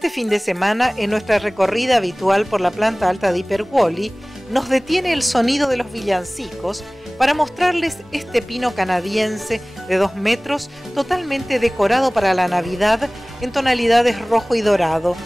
Este fin de semana, en nuestra recorrida habitual por la planta alta de Hiperwally, nos detiene el sonido de los villancicos para mostrarles este pino canadiense de 2 metros totalmente decorado para la Navidad en tonalidades rojo y dorado.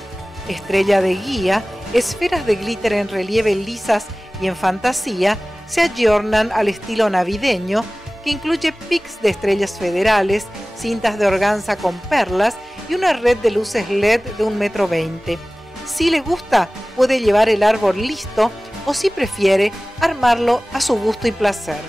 Estrella de guía, esferas de glitter en relieve lisas y en fantasía se ayornan al estilo navideño que incluye pics de estrellas federales, cintas de organza con perlas y una red de luces LED de un metro veinte. Si le gusta, puede llevar el árbol listo o si prefiere, armarlo a su gusto y placer.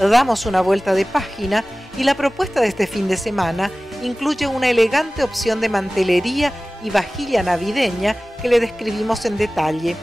Damos una vuelta de página y la propuesta de este fin de semana incluye una elegante opción de mantelería y vajilla navideña que le describimos en detalle.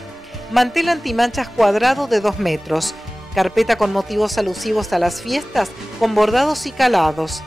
Mantel antimanchas cuadrado de 2 metros, carpeta con motivos alusivos a las fiestas con bordados y calados,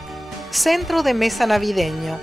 centro de mesa navideño,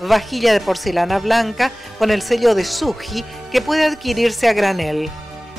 vajilla de porcelana blanca con el sello de Suji que puede adquirirse a granel,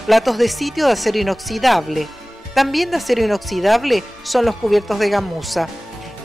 platos de sitio de acero inoxidable. También de acero inoxidable son los cubiertos de gamuza.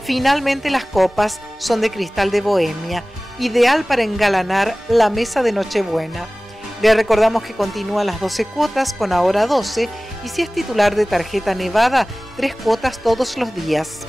Finalmente las copas son de cristal de Bohemia, ideal para engalanar la mesa de Nochebuena. Le recordamos que continúan las 12 cuotas con ahora 12 y si es titular de tarjeta nevada, 3 cuotas todos los días.